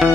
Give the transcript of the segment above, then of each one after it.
ถ้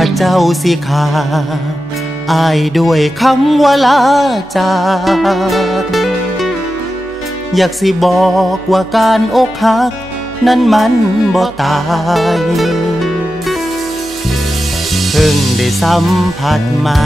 าเจ้าสิขา อายด้วยคำว่าลาจากอยากสิบอกว่าการอกหัก นั้นมันบ่ตายเพิ่งได้สัมผัสมา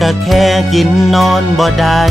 ก็แค่กินนอนบ่ได้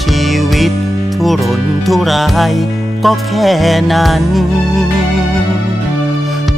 ชีวิตทุรนทุรายก็แค่นั้น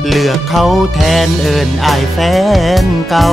เลือกเขาแทนเอิญอายแฟนเก่า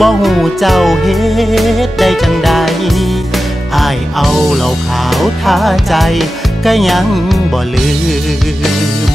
บ่หูเจ้าเฮ็ดได้จังใดอายเอาเหล่าขาวท่าใจก็ยังบ่ลืม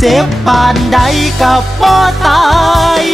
เจ็บปานใดกับบ่ตาย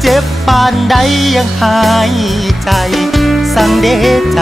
เจ็บปานใดยังหายใจ สั่งเดใจ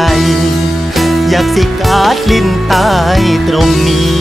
อยากสิกาดลิ้นตายตรงนี้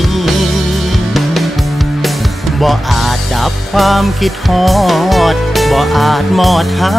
บ่อา ดับความคิดฮอด บ่อาจมอดหา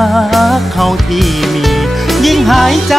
เขาที่มี ยิ่งหายใจ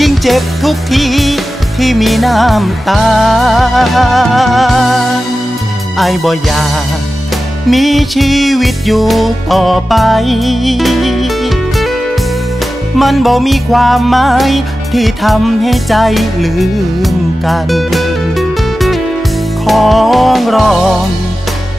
ยิ่งเจ็บทุกทีที่มีน้ำตาไอบ่อยากมีชีวิตอยู่ต่อไป มันบ่มีความหมายที่ทำให้ใจลืมกัน ของรอง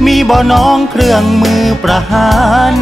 มีบ่น้องเครื่องมือประหาร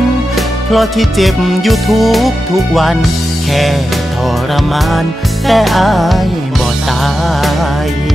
เพราะที่เจ็บอยู่ทุกทุกวัน แค่ทรมาน แต่อายบ่ตาย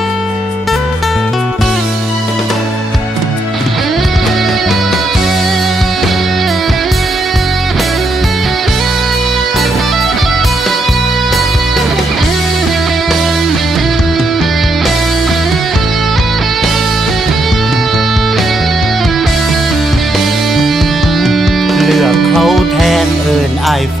อิญอายแฟ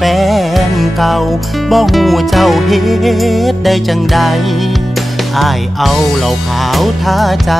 นเก่าบ่หูเจ้าเฮ็ดได้จังใดอายเอาเหล่าขาวท่าใจ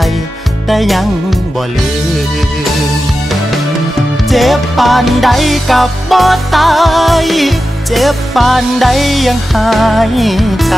แต่ยังบ่ลืม เจ็บปานใดกับบ่ตาย เจ็บปานใดยังหายใจ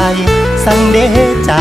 สังเดใจ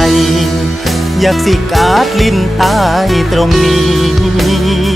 อยากสิกาดลิ้นตายตรงนี้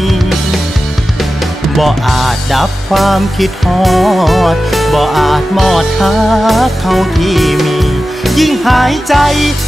บ่อาจดับความคิดฮอด บ่อาจมอดหาเขาที่มี ยิ่งหายใจ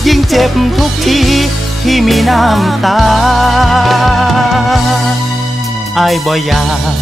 ยิ่งเจ็บทุกทีที่มีน้ำตาไอายบ่อยาก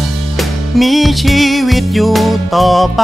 มีชีวิตอยู่ต่อไป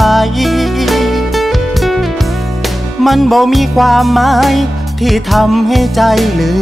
มันบ่มีความหมายที่ทำให้ใจลื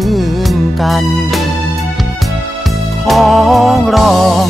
มกัน ของรอง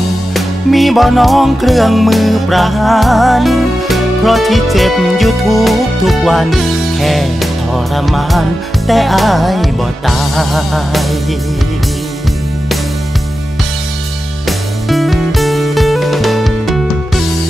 มีบ่อน้องเครื่องมือประหารเพราะที่เจ็บอยู่ทุกทุกวัน แค่ทรมาน แต่อายบ่ตาย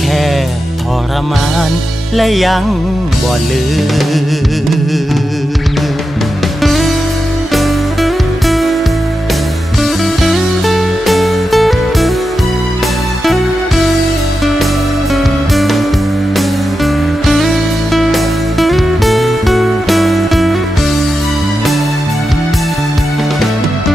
แค่ทรมานและยังบ่ลืม